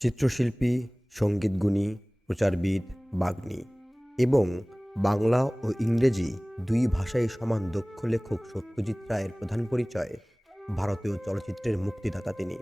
চিত্রশিল্পী, সঙ্গীতগুণী, প্রচারবিদ, বাগ্মী এবং বাংলা ও ইংরেজি দুই ভাষায় সমান দক্ষ লেখক সত্যজিৎ রায়ের প্রধান পরিচয় ভারতীয় চলচ্চিত্রের মুক্তিদাতা তিনি।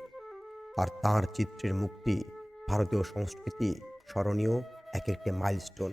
আর তাঁর চিত্রের মুক্তি ভারতীয় সংস্কৃতি স্মরণীয় এক একটি মাইলস্টোন।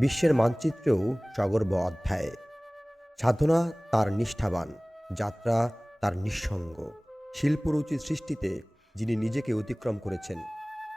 বিশ্বের মানচিত্রেও সগর্ব অধ্যায়। সাধনা তার নিষ্ঠাবান, যাত্রা তার নিঃসঙ্গ। শিল্পরুচি সৃষ্টিতে যিনি নিজেকে অতিক্রম করেছেন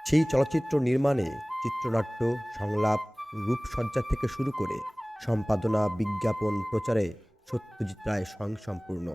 সেই চলচ্চিত্র নির্মাণে চিত্রনাট্য, সংলাপ, রূপসজ্জা থেকে শুরু করে সম্পাদনা, বিজ্ঞাপন, প্রচারে সত্যজিৎ রায় স্বয়ংসম্পূর্ণ।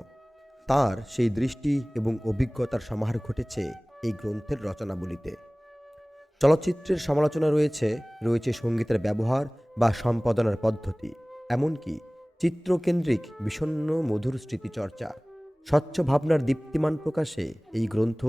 তার সেই দৃষ্টি এবং অভিজ্ঞতার সমাহার ঘটেছে এই গ্রন্থের রচনাবলিতে। চলচ্চিত্রের সমালোচনা রয়েছে রয়েছে সঙ্গীতের ব্যবহার বা সম্পাদনার পদ্ধতি, এমনকি চিত্রকেন্দ্রিক বিষণ্ন মধুর স্মৃতিচর্চা। স্বচ্ছ ভাবনার দীপ্তিমান প্রকাশে এই গ্রন্থ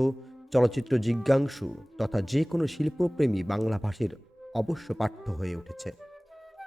চলচ্চিত্র জিজ্ঞাংসু তথা যে কোনো শিল্পপ্রেমী বাংলাভাষীর অবশ্য পাঠ্য হয়ে উঠেছে।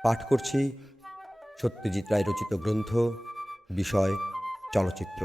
পাঠ করছি সত্যজিৎ রায় রচিত গ্রন্থ, বিষয়, চলচ্চিত্র।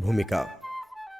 ভূমিকা,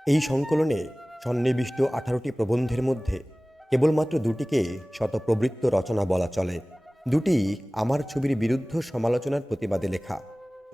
এই সংকলনে সন্নিবিষ্ট আঠারোটি প্রবন্ধের মধ্যে কেবলমাত্র দুটিকে শতপ্রবৃত্ত রচনা বলা চলে। দুটি আমার ছবির বিরুদ্ধ সমালোচনার প্রতিবাদে লেখা।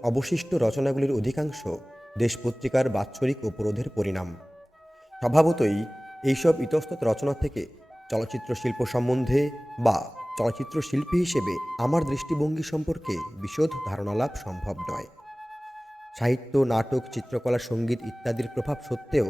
অবশিষ্ট রচনাগুলির অধিকাংশ দেশ পত্রিকার বাৎসরিক উপরোধের পরিণাম। স্বভাবতই এইসব ইতস্তত রচনা থেকে চলচ্চিত্র শিল্প সম্বন্ধে বা চলচ্চিত্র শিল্পী হিসেবে আমার দৃষ্টিভঙ্গি সম্পর্কে বিশদ ধারণা লাভ সম্ভব নয়। সাহিত্য, নাটক, চিত্রকলা, সংগীত ইত্যাদির প্রভাব সত্ত্বেও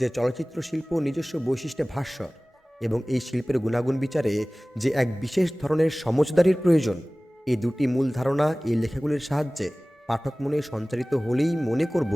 যে চলচ্চিত্র শিল্প নিজস্ব বৈশিষ্ট্যে ভাস্বর এবং এই শিল্পের গুণাগুণ বিচারে যে এক বিশেষ ধরনের সমজদারির প্রয়োজন এই দুটি মূল ধারণা এই লেখাগুলির সাহায্যে পাঠক মনে সঞ্চারিত হলেই মনে করব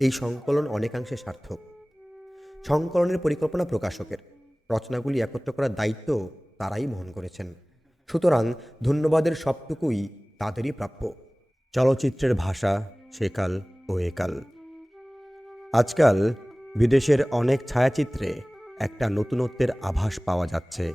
এই সংকলন অনেকাংশে সার্থক। সংকলনের পরিকল্পনা প্রকাশকের। রচনাগুলি একত্র করার দায়িত্ব তারাই বহন করেছেন। সুতরাং ধন্যবাদের সবটুকুই তাদেরই প্রাপ্য। চলচ্চিত্রের ভাষা সেকাল ও একাল আজকাল বিদেশের অনেক ছায়াচিত্রে একটা নতুনত্বের আভাস পাওয়া যাচ্ছে,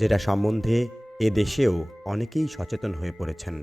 যেটা সম্বন্ধে এ দেশেও অনেকেই সচেতন হয়ে পড়েছেন।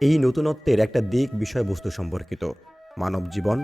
এই নতুনত্বের একটা দিক বিষয়বস্তু সম্পর্কিত। মানব জীবন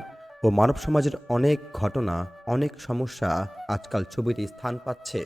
ও মানব সমাজের অনেক ঘটনা, অনেক সমস্যা আজকাল ছবিতে স্থান পাচ্ছে,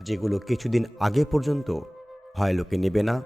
যেগুলো কিছুদিন আগে পর্যন্ত হয় লোকে নেবে না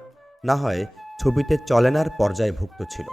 না হয় ছবিতে চলেনার পর্যায়ভুক্ত ছিল।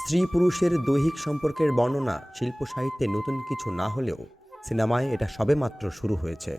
স্ত্রী পুরুষের দৈহিক সম্পর্কের বর্ণনা শিল্প সাহিত্যে নতুন কিছু না হলেও সিনেমায় এটা সবেমাত্র শুরু হয়েছে।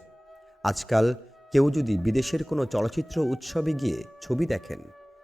আজকাল কেউ যদি বিদেশের কোনো চলচ্চিত্র উৎসবে গিয়ে ছবি দেখেন,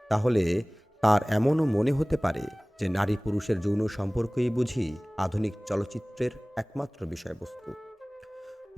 তাহলে তার এমনও মনে হতে পারে যে নারী পুরুষের যৌন সম্পর্কই বুঝি আধুনিক চলচ্চিত্রের একমাত্র বিষয়বস্তু।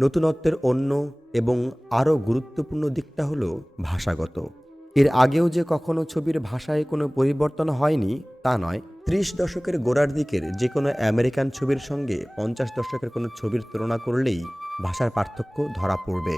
নতুনত্বের অন্য এবং আরও গুরুত্বপূর্ণ দিকটা হলো ভাষাগত। এর আগেও যে কখনো ছবির ভাষায় কোনো পরিবর্তন হয়নি, তা নয়। ত্রিশ দশকের গোড়ার দিকের যে কোনো আমেরিকান ছবির সঙ্গে পঞ্চাশ দশকের কোনো ছবির তুলনা করলেই ভাষার পার্থক্য ধরা পড়বে।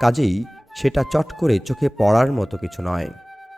কাজেই সেটা চট করে চোখে পড়ার মতো কিছু নয়।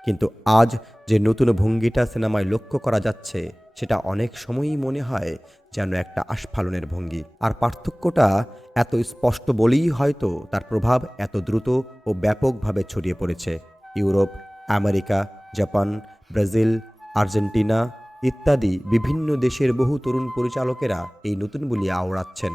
কিন্তু আজ যে নতুন ভঙ্গিটা সিনেমায় লক্ষ্য করা যাচ্ছে, সেটা অনেক সময়ই মনে হয় যেন একটা আস্ফালনের ভঙ্গি। আর পার্থক্যটা এত স্পষ্ট বলেই হয়তো তার প্রভাব এত দ্রুত ও ব্যাপকভাবে ছড়িয়ে পড়েছে। Europe, America, Japan, Brazil, Argentina ইত্যাদি বিভিন্ন দেশের বহু তরুণ পরিচালকেরা এই নতুন বলি আওড়াচ্ছেন।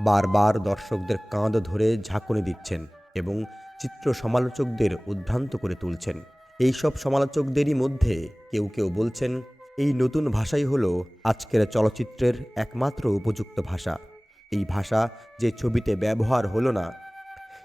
বারবার দর্শকদের কাঁধ ধরে ঝাঁকুনি দিচ্ছেন এবং চিত্র সমালোচকদের উদ্ভ্রান্ত করে তুলছেন। এইসব সমালোচকদেরই মধ্যে কেউ কেউ বলছেন, এই নতুন ভাষাই হলো আজকের চলচ্চিত্রের একমাত্র উপযুক্ত ভাষা। এই ভাষা যে ছবিতে ব্যবহার হলো না,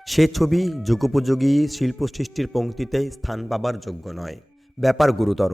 সে ছবি যুগোপযোগী শিল্প সৃষ্টির পঙ্ক্তিতে স্থান পাবার যোগ্য নয়। ব্যাপার গুরুতর,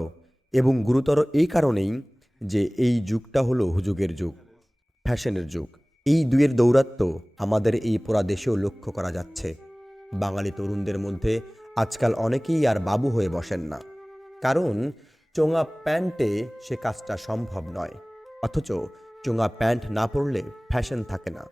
এবং গুরুতর এই কারণেই যে এই যুগটা হলো হুজুগের যুগ, ফ্যাশনের যুগ। এই দুয়ের দৌরাত্ম্য আমাদের এই পোড়া দেশেও লক্ষ্য করা যাচ্ছে। বাঙালি তরুণদের মধ্যে আজকাল অনেকেই আর বাবু হয়ে বসেন না। কারণ চোঙা প্যান্টে সে কাজটা সম্ভব নয়। অথচ চোঙা প্যান্ট না পরলে ফ্যাশন থাকে না।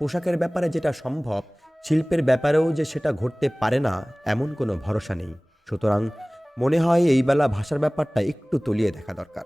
পোশাকের ব্যাপারে যেটা সম্ভব, শিল্পের ব্যাপারেও যে সেটা ঘটতে পারে না, এমন কোনো ভরসা নেই। সুতরাং মনে হয় এই বেলা ভাষার ব্যাপারটা একটু তলিয়ে দেখা দরকার।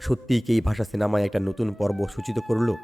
সত্যিই কি এই ভাষা সিনেমায় একটা নতুন পর্ব সূচিত করল?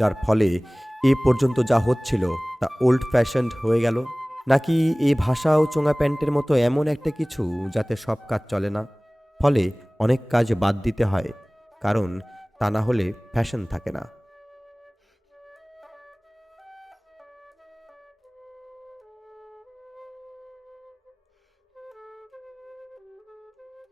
যার ফলে এ পর্যন্ত যা হচ্ছিল তা ওল্ড ফ্যাশনড হয়ে গেল? নাকি এই ভাষা ও চোঙা প্যান্টের মতো এমন একটা কিছু যাতে সব কাজ চলে না? ফলে অনেক কাজ বাদ দিতে হয়, কারণ তা না হলে ফ্যাশন থাকে না।